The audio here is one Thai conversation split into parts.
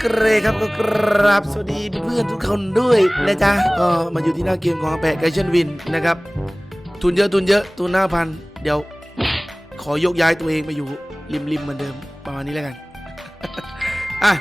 เคครับก็ครับสวัสดีเพื่อนทุกคนด้วยนะจ๊ะก็มาอยู่ที่หน้าเกมของแปะไกเชนวินนะครับ ทุนเยอะทุนเยอะทุนหน้าพัน เดี๋ยว ขอยกย้ายตัวเองไปอยู่ริมริมๆเหมือนเดิมประมาณนี้แล้วกัน อะ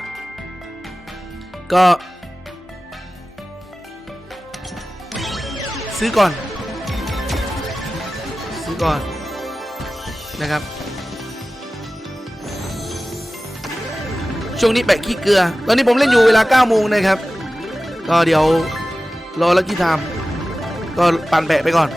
ก็ ซื้อก่อน ซื้อก่อนนะครับ ช่วงนี้แปะขี้เกลือ ตอนนี้ผมเล่นอยู่เวลา9โมงนะครับ ก็เดี๋ยวรอลักกี้ไทม์ก็ปั่นแปะไปก่อน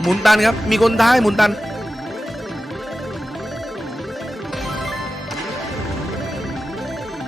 หมุนตันครับ มีคนท้ายหมุนตัน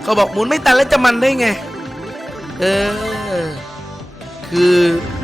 ก็บอกหมุนไม่ตันแล้วจะมันได้ไง เออ คือ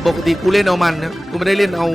ปกติกูเล่นเอามันนะ กูไม่ได้เล่นเอา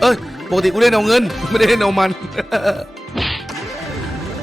เอ้ย ปกติกูเล่นเอาเงิน ไม่ได้เล่นเอามัน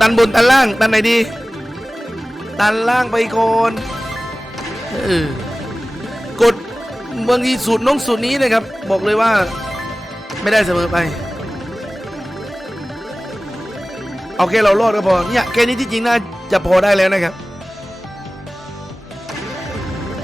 ตันบนตันล่างตันไหนดี ตันล่างไปก่อนเออกดบางทีสูตรน้องสูตรนี้นะครับ บอกเลยว่าไม่ได้เสมอไปเอาแค่เรารอดก็พอเนี่ยแค่นี้ที่จริงน่าจะพอได้แล้วนะครับ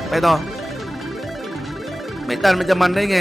ไปต่อ ไม่ตันมันจะมันได้ไง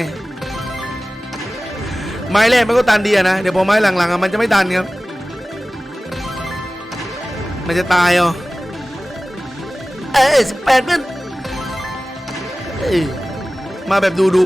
ไม้แรกมันก็ตันดีนะ เดี๋ยวพอไม้หลังๆมันจะไม่ตันครับ มันจะตายเหรอเอ้ยสิบแปดเพื่อนเอ้ยมาแบบดูดู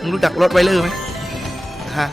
มึงรู้จักรถไวเลอร์ไหมฮะ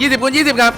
ยี่สิบคูณยี่สิบครับ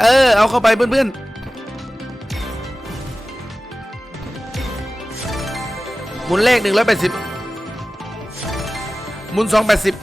เออ เอาเข้าไปเพื่อนๆหมุนเลขหนึ่งร้อยแปดสิบหมุนสองแปดสิบ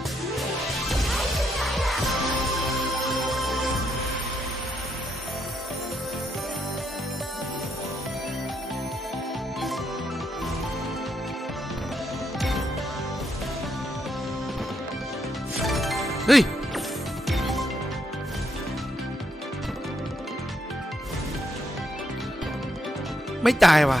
ตายว่ะ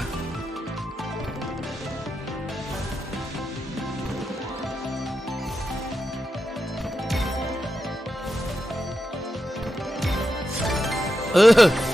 เออ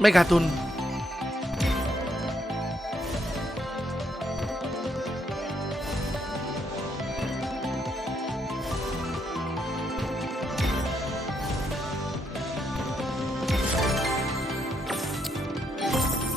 ไม่ขาดทุน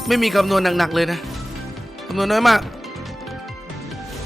ไม่มีคำนวณหนัก ๆ เลยนะ คำนวณน้อยมาก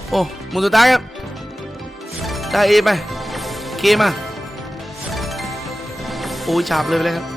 โอ้หมุนสุดท้ายครับ ได้เอไป เคมา โอ้ยฉาบเลยไปเลยครับ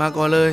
มาก่อนเลย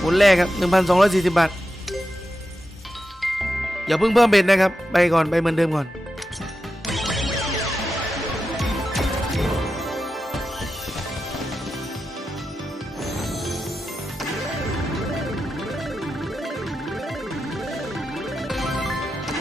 หมุนแรกครับ 1,240 บาท อย่าเพิ่งเพิ่มเบ็ดนะครับ ไปก่อนไปเหมือนเดิมก่อน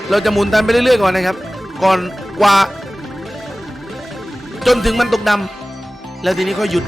เราจะหมุนตันไปเรื่อยๆก่อนนะครับ ก่อนกว่า จนถึงมันตกดำแล้วทีนี้ก็หยุด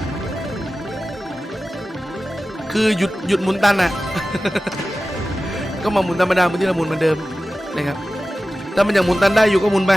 คือหยุดหยุดหมุนตันอะ ก็มาหมุนธรรมดาเหมือนที่เราหมุนเหมือนเดิมนะครับ ถ้ามันยังหมุนตันได้อยู่ก็หมุนไป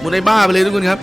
หมุนในบ้าไปเลยทุกคนครับ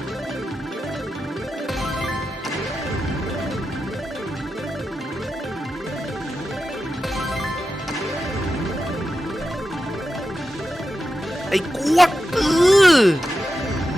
ไอ้กวกเออ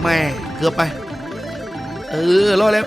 แม่เกือบไป เออรอดแล้ว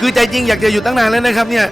คือใจจริงอยากจะอยู่ตั้งนานแล้วนะครับเนี่ย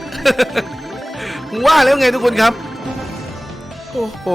ว่าแล้วไงทุกคนครับ โอ้โห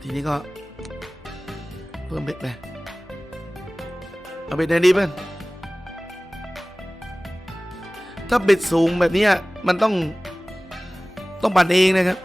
ทีนี้ก็ เพิ่มเบ็ดไปเอาเบ็ดไหนดีเพื่อนถ้าเบ็ดสูงแบบนี้มันต้องต้องปั่นเองนะครับ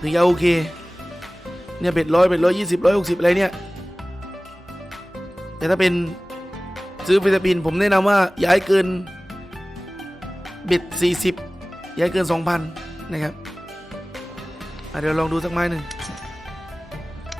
ถึงจะโอเค เนี่ยเบ็ดร้อยเบ็ดร้อยยี่สิบร้อยหกสิบอะไรเนี่ย แต่ถ้าเป็น ซื้อฟิลิปปินส์ผมแนะนำว่าอย่าให้เกินเบ็ด40อย่าให้เกิน 2,000 นะครับเดี๋ยวลองดูสักไม้หนึ่ง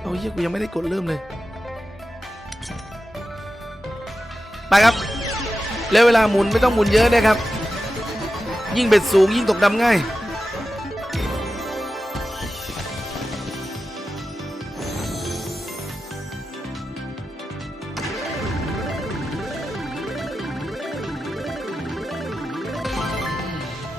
เอาเฮียกูยังไม่ได้กดเริ่มเลย ไปครับ แล้วเวลาหมุนไม่ต้องหมุนเยอะนะครับ ยิ่งเบ็ดสูงยิ่งตกดำง่าย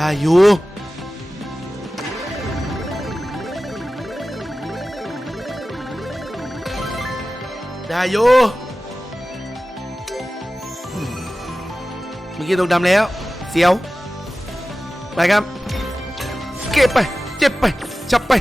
ได้อยู่ได้อยู่เมื่อกี้ตกดำแล้ว เสียว ไปครับ เก็บไป เจ็บไป จับไป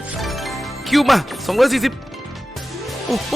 640 คิวมา 240 โอ้โห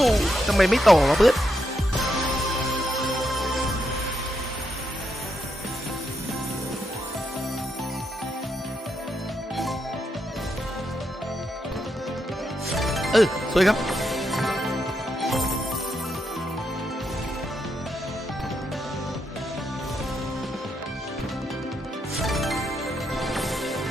ทำไมไม่ต่อวะเบิร์ด เออสวยครับ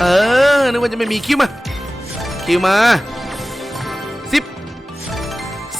เออ นึกว่าจะไม่มีคิวมา คิวมาสิบ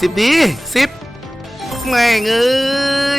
สิบดีสิบแม่งเอ้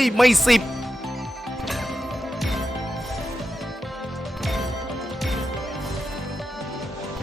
ย ไม่สิบ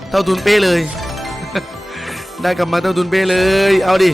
เท่าทุนเป้เลย ได้กลับมาเท่าทุนเป้เลย เอาดิ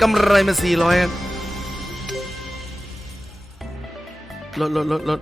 กำไรมาสี่ร้อยครับลดลดลดลด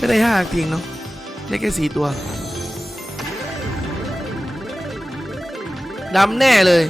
ไม่ได้ห้าจริงเนาะได้แค่สี่ตัวดำแน่เลย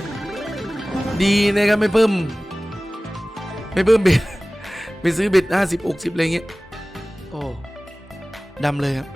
ดีนะครับไม่เพิ่ม ไม่เพิ่มเบ็ดไปซื้อเบ็ดห้าสิบหกสิบอะไรเงี้ยโอ้ดำเลยครับ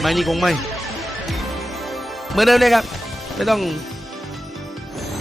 ไม่นี่คงไม่เหมือนเดิมเลยครับ ไม่ต้อง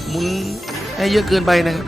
หมุนให้เยอะเกินไปนะครับ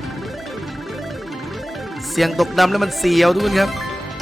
เสียงตกดำแล้วมันเสียวทุกคนครับ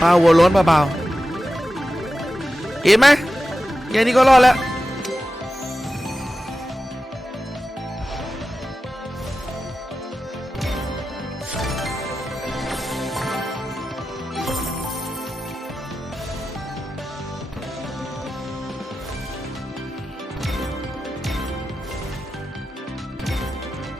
ปลาหัวล้นเบาๆเห็นไหมแค่นี้ก็รอดแล้ว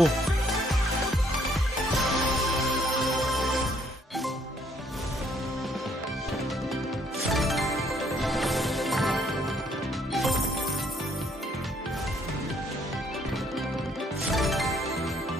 โอ้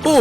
โอ้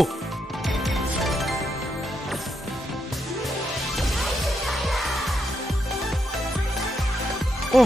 โอ้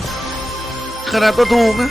ขนาดตัวถูกนะ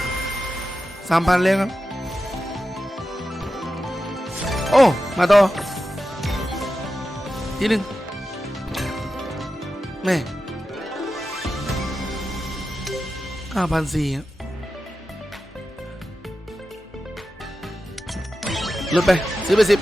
สามพันเลยครับ โอ้ มาต่อทีหนึ่งแม่ห้าพันสี่ลดไปซื้อไปสิบ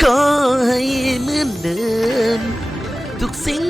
ขอให้เหมือนเดิม ทุกสิ่ง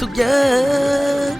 ทุกอย่าง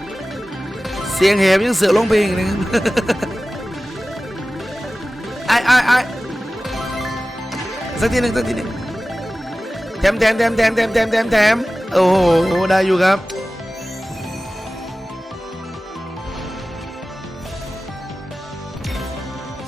เสียงแหบยังเสือกร้องเพลงนะครับ สักทีหนึ่งสักทีหนึ่งแถมแถมแถมแถมแถมแถมแถมแถมโอ้โหได้อยู่ครับ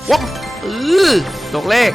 วับเออดอกเลข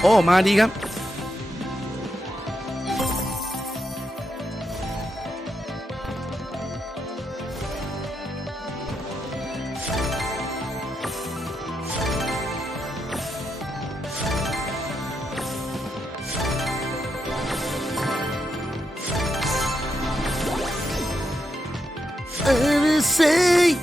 โอ้ มาดีครับ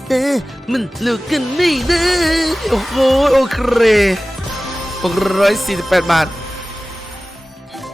แต่มันลูกกันไม่ได้โอ้โหโอเคหกร้อยสี่สิบแปดบาท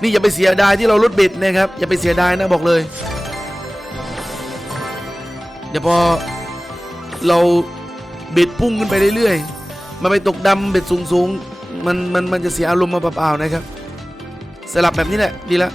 นี่อย่าไปเสียดายที่เราลดเบ็ดนะครับ อย่าไปเสียดายนะบอกเลย เดี๋ยวพอเราเบ็ดพุ่งขึ้นไปเรื่อยๆ มันไปตกดำเบ็ดสูงๆ มันมันมันจะเสียอารมณ์มาเปล่าๆนะครับ สลับแบบนี้แหละดีละ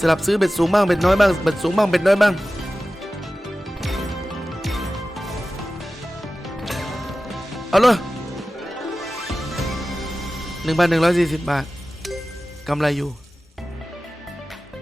สลับซื้อเบ็ดสูงบ้างเบ็ดน้อยบ้างเบ็ดสูงบ้างเบ็ดน้อยบ้าง เอาเลยหนึ่งพันหนึ่งร้อยสี่สิบบาทกำไรอยู่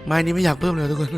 ไม้นี้ไม่อยากเพิ่มเลยทุกคน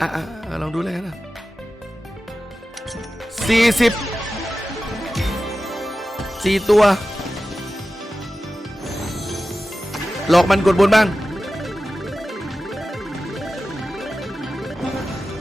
อะอะอะลองดูแล้วกันนะสี่สิบสี่ตัว หลอกมันกดบนบ้าง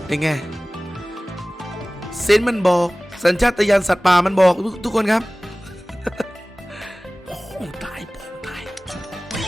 เป็นไงเซนส์มันบอก สัญชาตญาณสัตว์ป่ามันบอกทุกทุกคนครับ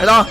ไปต่อ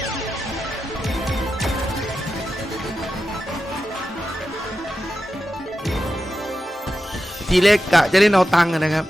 ทีเล็กกะจะเล่นเอาตังค์นะครับ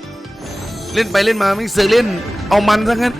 เล่นไปเล่นมาไม่เสือเล่นเอามันซะงั้น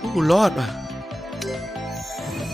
โอ้รอดว่ะ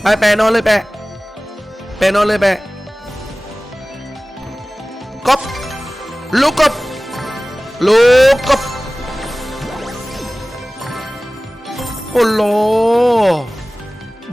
ไปแปะนอนเลยแปะแปะนอนเลยแปะ ลูกกบลูกกบโอ้โห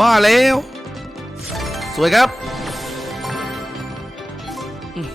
บ้าแล้ว สวยครับอืม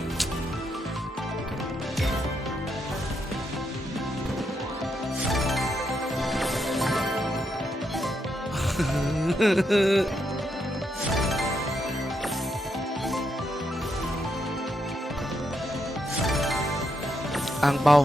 อ่างเปา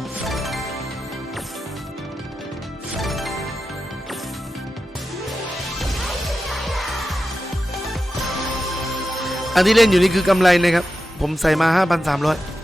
อันที่เล่นอยู่นี่คือกำไรนะครับ ผมใส่มา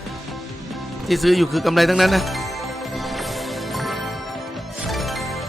5,300 ที่ซื้ออยู่คือกำไรทั้งนั้นนะ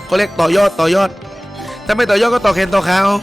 ก็เรียกต่อยอดต่อยอด ถ้าไม่ต่อยอดก็ต่อแขนต่อขาเอา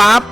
ปั๊บ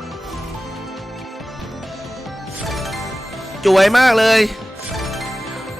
จวยมากเลย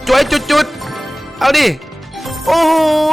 จวยจุดๆเอาดิ โอ้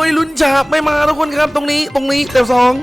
ยลุ้นฉาบไม่มาทุกคนครับตรงนี้ตรงนี้แต่สอง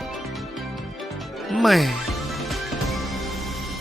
แหม่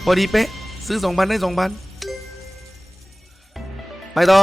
พอดีเป๊ะ ซื้อ2,000ได้2,000ไปต่อ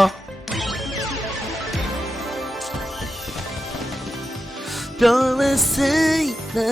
เพราะว่าสายตา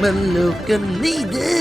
มันลูกกันไม่ได้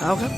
เอาครับ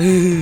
อืม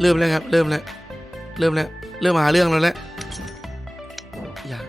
เริ่มแล้วครับ เริ่มแล้ว เริ่มแล้ว เริ่มหาเรื่องแล้วแหละอย่า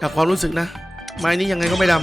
จากความรู้สึกนะ ไม้นี้ยังไงก็ไม่ด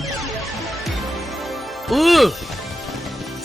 ำอือ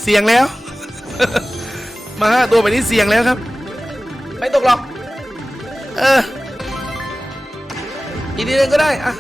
เสียงแล้ว มาห้าตัวแบบนี้เสียงแล้วครับ ไม่ตกหรอก เออ อีกทีหนึงก็ได้อะ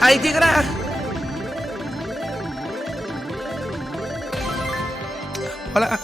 อะอีกทีก็ได้อะ พอละอะ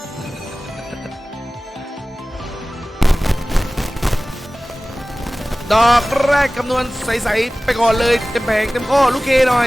ดอกแรกคำนวณใสๆไปก่อนเลยเต็มแผงเต็มข้อลูกเคหน่อย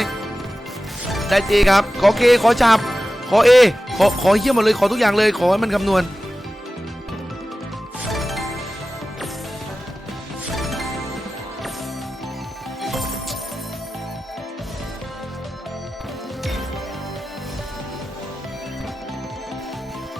ได้เจครับ ขอเคขอจับ ขอเอขอขอเยี่ยมหมดเลยขอทุกอย่างเลยขอให้มันคำนวณ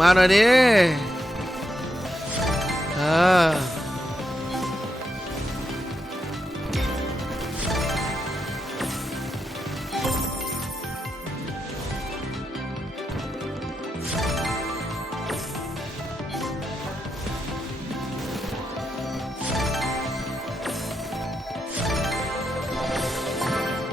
มาหน่อยดิ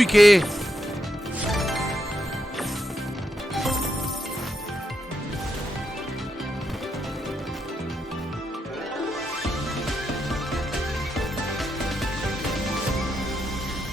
อุ้ยเค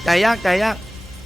จ่ายยากจ่ายยาก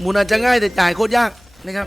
หมุนอาจจะง่ายแต่จ่ายโคตรยากนะครับ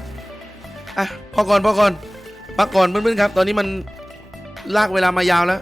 อะพอก่อนพอก่อนพักก่อนเพื่อนๆครับ ตอนนี้มันลากเวลามายาวแล้ว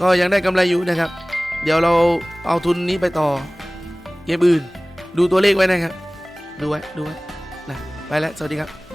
ก็ยังได้กำไรอยู่นะครับ เดี๋ยวเราเอาทุนนี้ไปต่อเกมอื่น ดูตัวเลขไว้นะครับ ดูไว้ ดูไว้นะไปแล้ว สวัสดีครับ